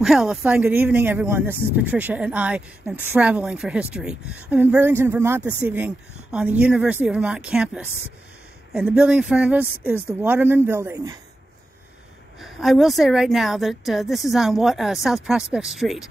Well, a fine good evening, everyone. This is Patricia, and I am traveling for history. I'm in Burlington, Vermont this evening on the University of Vermont campus. And the building in front of us is the Waterman Building. I will say right now that uh, this is on what, uh, South Prospect Street,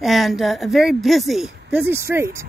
and uh, a very busy, busy street.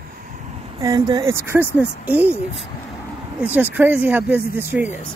And uh, it's Christmas Eve. It's just crazy how busy the street is.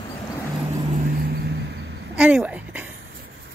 Anyway.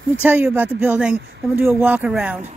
Let me tell you about the building, then we'll do a walk around.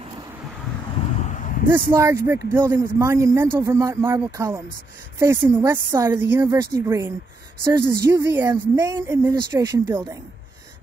This large brick building with monumental Vermont marble columns facing the west side of the University Green serves as UVM's main administration building.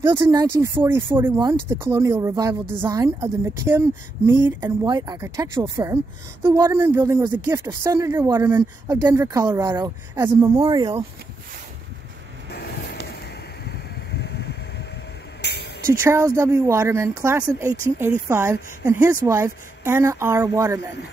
Built in 1940-41 to the colonial revival design of the McKim, Mead, and White architectural firm, the Waterman Building was the gift of Senator Waterman of Denver, Colorado as a memorial to Charles W. Waterman, class of 1885, and his wife, Anna R. Waterman.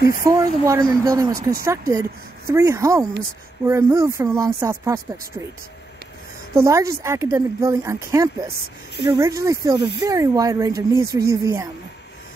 Before the Waterman building was constructed, three homes were removed from along South Prospect Street. The largest academic building on campus, it originally filled a very wide range of needs for UVM.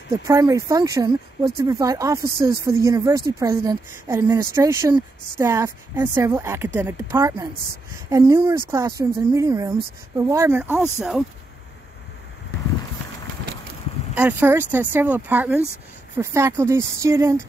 The primary function was to provide offices for the university president and administration, staff, and several academic departments, and numerous classrooms and meeting rooms, but Waterman also, at first, had several apartments for faculty, student,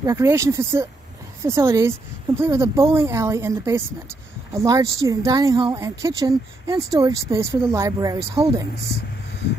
recreation faci facilities, complete with a bowling alley in the basement, a large student dining hall and kitchen, and storage space for the library's holdings.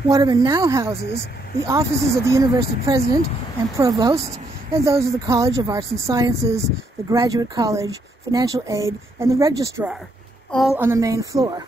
Waterman now houses the offices of the university president and provost, and those of the College of Arts and Sciences, the Graduate College, Financial Aid, and the Registrar, all on the main floor.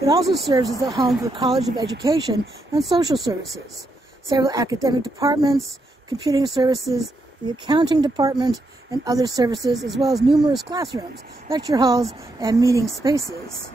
It also serves as the home for the College of Education and Social Services, several academic departments, computing services, the accounting department, and other services, as well as numerous classrooms, lecture halls, and meeting spaces.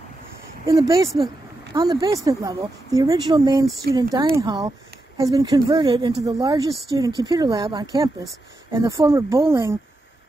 In the basement, on the basement level, the original main student dining hall has been converted into the largest student computer lab on campus, and the former bowling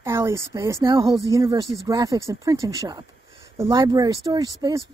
alley space now holds the university's graphics and printing shop. The library storage space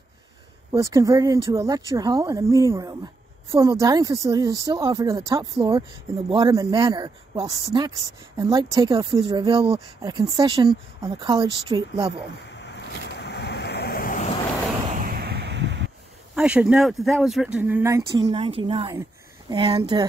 was converted into a lecture hall and a meeting room. Formal dining facilities are still offered on the top floor in the Waterman Manor, while snacks and light takeout foods are available at a concession on the College Street level. I should note that that was written in 1999 and uh,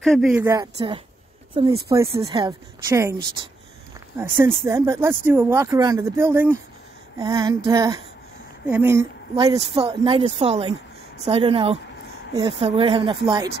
could be that uh, some of these places have changed uh, since then. But let's do a walk around to the building, and uh, I mean, light is night is falling, so I don't know if uh, we're gonna have enough light.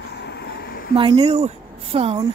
My new phone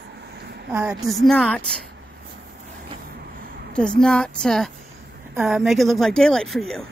uh, does not does not make it look like daylight for you,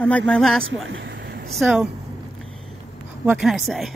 unlike my last one. So, what can I say?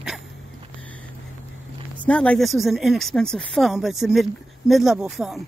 It's not like this was an inexpensive phone, but it's a mid mid-level phone.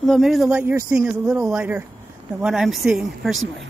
Although maybe the light you're seeing is a little lighter than what I'm seeing personally.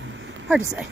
Hard to say.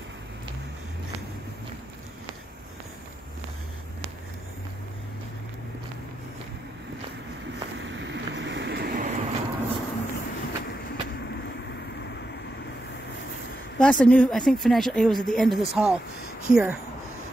Last I knew, I think financial aid was at the end of this hall here.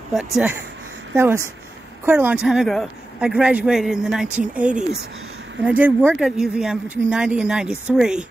But uh, that was quite a long time ago. I graduated in the 1980s. And I did work at UVM between 90 and 93.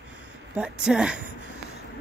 But uh,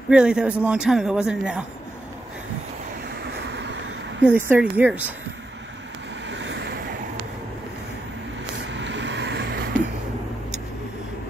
really, that was a long time ago, wasn't it now? Nearly 30 years.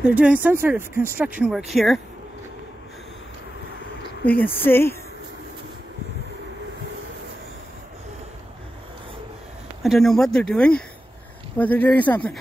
They're doing some sort of construction work here we can see. I don't know what they're doing, but they're doing something.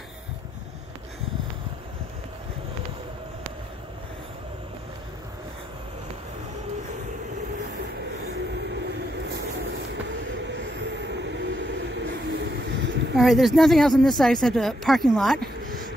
All right, there's nothing else on this side except a parking lot.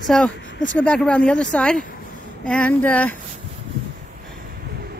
So let's go back around the other side and uh,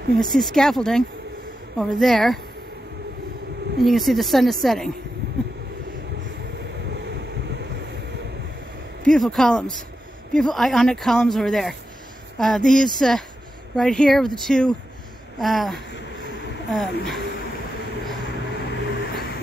you can see scaffolding over there. And you can see the sun is setting. Beautiful columns. Beautiful ionic columns over there. Uh, these uh, right here with the two uh, um,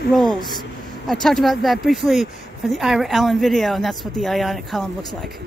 rolls. I talked about that briefly for the Ira Allen video, and that's what the ionic column looks like.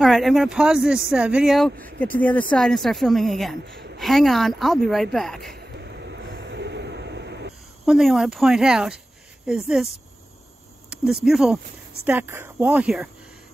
All right, I'm going to pause this uh, video, get to the other side, and start filming again. Hang on, I'll be right back. One thing I want to point out is this this beautiful stack wall here.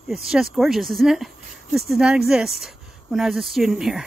It's just gorgeous, isn't it? This did not exist when I was a student here.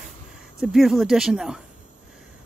It's a beautiful addition, though.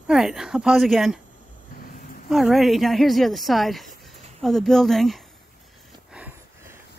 All right, I'll pause again. Alrighty, now here's the other side of the building.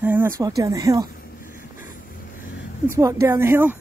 And let's walk down the hill. Let's walk down the hill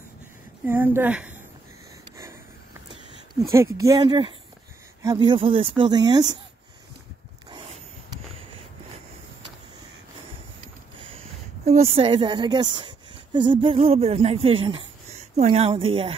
and, uh, and take a gander how beautiful this building is. I will say that I guess there's a bit, little bit of night vision going on with the uh,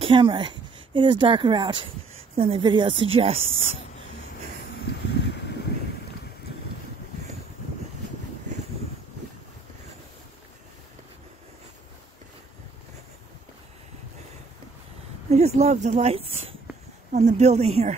camera. It is darker out than the video suggests. I just love the lights on the building here.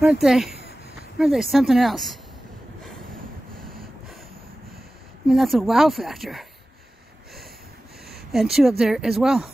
Aren't they? Aren't they something else? I mean, that's a wow factor. And two up there as well.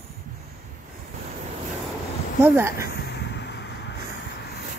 Love that.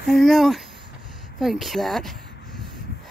I don't know if I can kill that.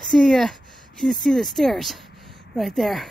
See, uh, you see the stairs right there.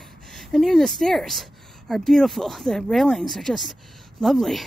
And even the stairs are beautiful. The railings are just lovely.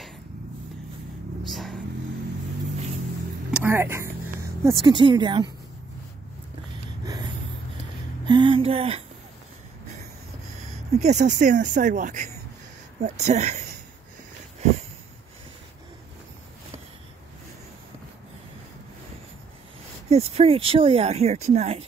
All right, let's continue down. And, uh, I guess I'll stay on the sidewalk. But uh, it's pretty chilly out here tonight.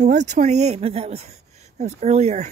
It was 28, but that was that was earlier.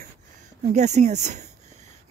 I'm guessing it's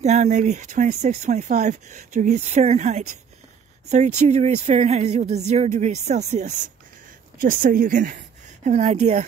down maybe 26, 25 degrees Fahrenheit. 32 degrees Fahrenheit is equal to zero degrees Celsius. Just so you can have an idea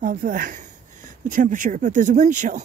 of uh, the temperature, but there's a wind chill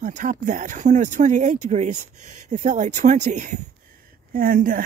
on top of that. When it was 28 degrees, it felt like 20. And uh,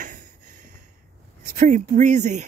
it's pretty breezy.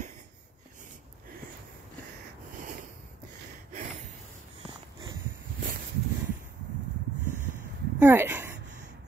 All right,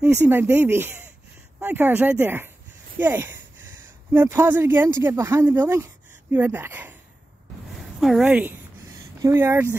you see my baby. My car's right there. Yay. I'm gonna pause it again to get behind the building. Be right back. Alrighty, here we are in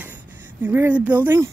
the rear of the building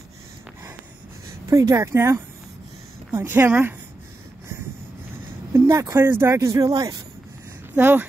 pretty dark now on camera, but not quite as dark as real life, though.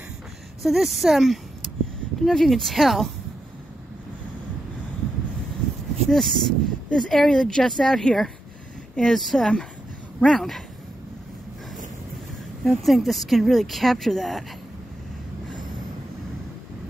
So this, um, I don't know if you can tell, this this area that juts out here is um, round. I don't think this can really capture that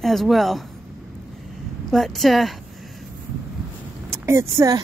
as well, but uh, it's uh,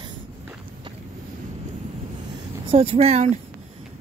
so it's round,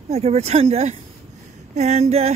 like a rotunda. And uh,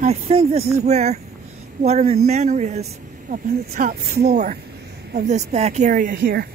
I think this is where Waterman Manor is, up on the top floor of this back area here.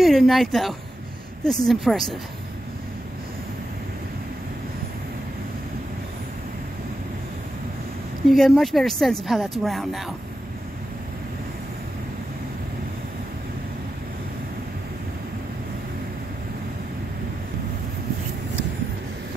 Even at night though, this is impressive. You get a much better sense of how that's round now.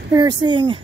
We're seeing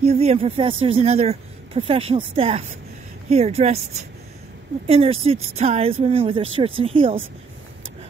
UVM professors and other professional staff here dressed in their suits, ties, women with their skirts and heels,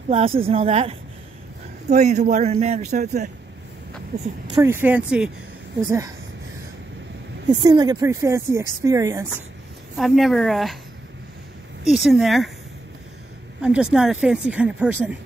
blouses and all that going into Waterman Manor. So it's a it's a pretty fancy. It was a it seemed like a pretty fancy experience. I've never uh, eaten there. I'm just not a fancy kind of person.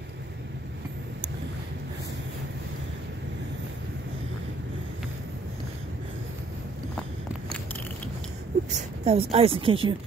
Oops, that was ice in case you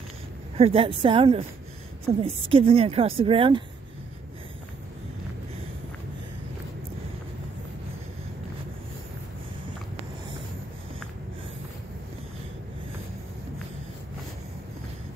heard that sound of something skidding across the ground.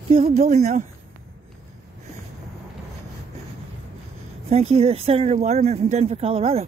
Beautiful building though. Thank you, Senator Waterman from Denver, Colorado.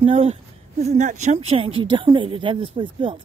No, this is not chump change you donated to have this place built.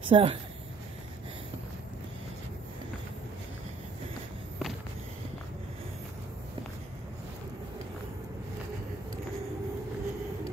So,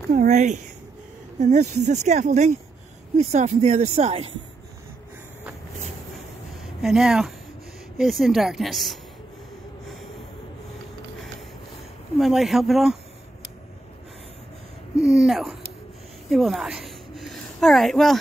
Alrighty, and this is the scaffolding we saw from the other side. And now it's in darkness. Will my light help at all? No, it will not. All right, well,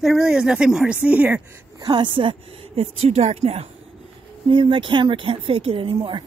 there really is nothing more to see here because uh, it's too dark now. And even my camera can't fake it anymore.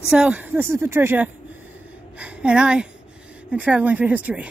So, this is Patricia, and I am traveling for history.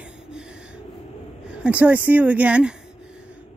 Until I see you again,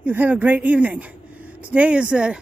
you have a great evening. Today is uh,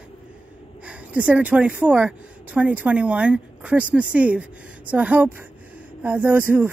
December 24, 2021, Christmas Eve. So I hope uh, those who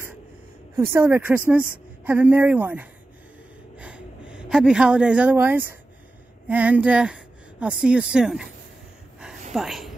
who celebrate Christmas have a merry one. Happy holidays otherwise, and uh, I'll see you soon. Bye.